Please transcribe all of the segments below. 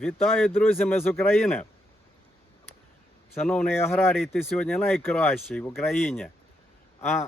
Вітаю, друзі, ми з України. Шановний аграрій, ти сьогодні найкращий в Україні, а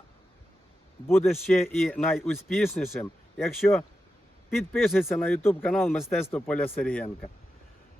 буде ще і найуспішнішим, якщо підпишешся на YouTube канал Мистецтво Поля Сергієнка.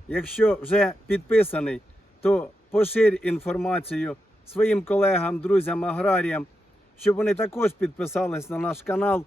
Якщо вже підписаний, то поширь інформацію своїм колегам, друзям, аграріям, щоб вони також підписались на наш канал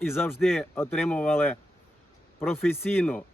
і завжди отримували професійну,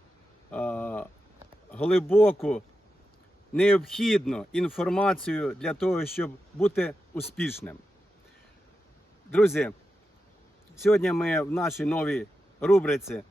глибоку, необхідну інформацію для того, щоб бути успішним. Друзі, сьогодні ми в нашій новій рубриці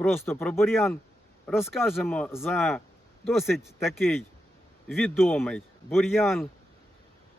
Просто про бур'ян розкажемо за досить такий відомий бур'ян,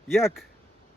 як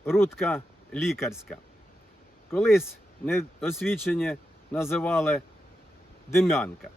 рудка лікарська. Колись неосвічені називали дим'янка.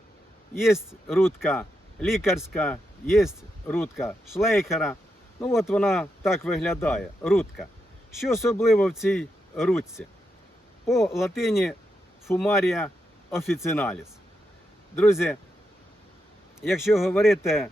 Є рудка лікарська, є рудка шлейхера. Ну от вона так виглядає. Рудка. Що особливо в цій рудці? По латині фумарія офіціналіс. Друзі, якщо говорити,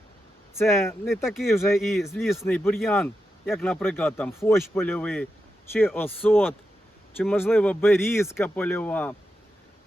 це не такий вже і злісний бур'ян, як, наприклад, там фощ польовий, чи осот, чи, можливо, берізка польова.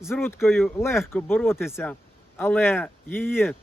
З рудкою легко боротися, але її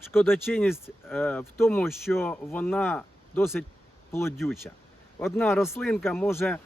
шкодочинність е, в тому, що вона досить плодюча. Одна рослинка може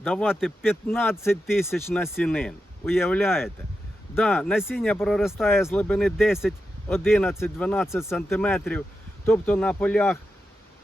давати 15 тисяч насінин. Уявляєте? Да, насіння проростає з глибини 10, 11, 12 сантиметрів. Тобто на полях,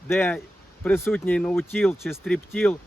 де присутній ноутіл чи стріптіл,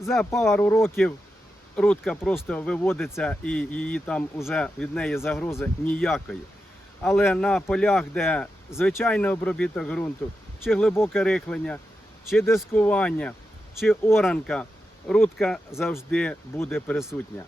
за пару років рудка просто виводиться і її там вже від неї загрози ніякої. Але на полях, де звичайний обробіток ґрунту, чи глибоке рихлення, чи дискування, чи оранка, рудка завжди буде присутня.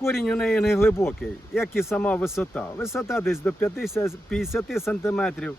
Корінь у неї не глибокий, як і сама висота. Висота десь до 50, 50 сантиметрів.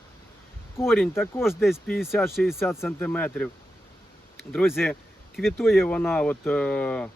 Корінь також десь 50-60 сантиметрів. Друзі, квітує вона от, е,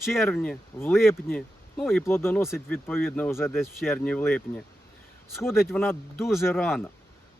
в червні, в липні, ну і плодоносить відповідно вже десь в червні, в липні. Сходить вона дуже рано.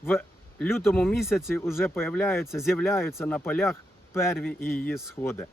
В лютому місяці вже появляються, з'являються на полях перві її сходи.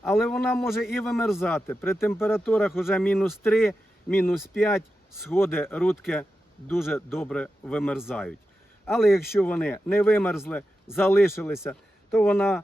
Але вона може і вимерзати. При температурах уже мінус 3, мінус 5 сходи рудки дуже добре вимерзають. Але якщо вони не вимерзли, залишилися, то вона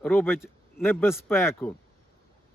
робить небезпеку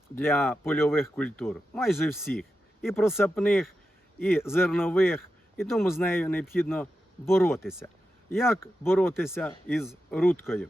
для польових культур, майже всіх, і просапних, і зернових, і тому з нею необхідно боротися. Як боротися із рудкою?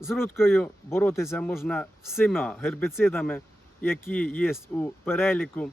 З рудкою боротися можна всіма гербіцидами, які є у переліку.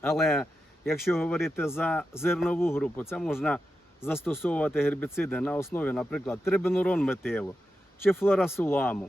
Але якщо говорити за зернову групу, це можна застосовувати гербіциди на основі, наприклад, трибенурон метилу, чи флорасуламу,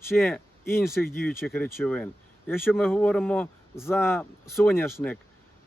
чи інших діючих речовин. Якщо ми говоримо за соняшник,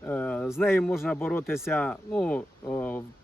е, з нею можна боротися ну,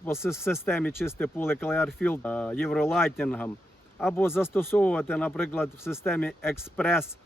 по системі чисте поле Клеарфілд е, євролайтінгом, або застосовувати, наприклад, в системі експрес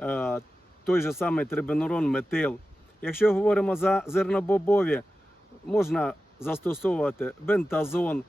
е, той же самий трибенурон метил. Якщо говоримо за зернобобові, можна застосовувати бентазон.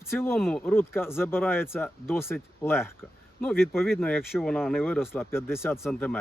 В цілому рудка забирається досить легко. Ну, відповідно, якщо вона не виросла 50 см,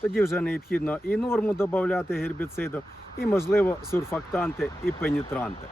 тоді вже необхідно і норму додати гербіциду, і, можливо, сурфактанти і пенітранти.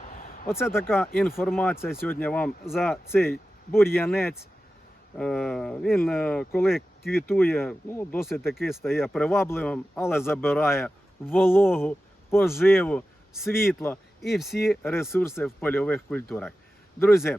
Оце така інформація сьогодні вам за цей бур'янець. Е, Він, е, коли квітує, ну, досить таки стає привабливим, але забирає вологу, поживу, світло і всі ресурси в польових культурах. Друзі,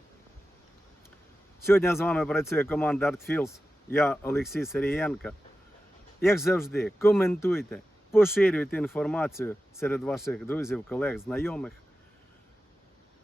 сьогодні з вами працює команда ArtFields. Я Олексій Сирієнко. Як завжди, коментуйте, поширюйте інформацію серед ваших друзів, колег, знайомих.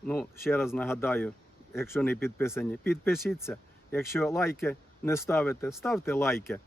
Ну, ще раз нагадаю, якщо не підписані, підпишіться. Якщо лайки не ставите, ставте лайки.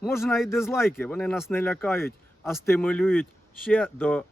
Можна і дизлайки, вони нас не лякають, а стимулюють ще до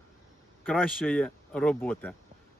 кращої роботи.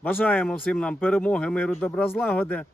Бажаємо всім нам перемоги, миру, добра, злагоди.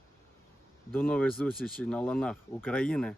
До нових зустрічей на ланах України.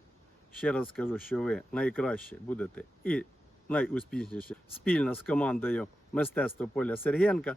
Ще раз скажу, що ви найкращі будете і найуспішніші спільно з командою мистецтво Поля Сергієнка.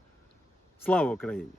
Слава Україні!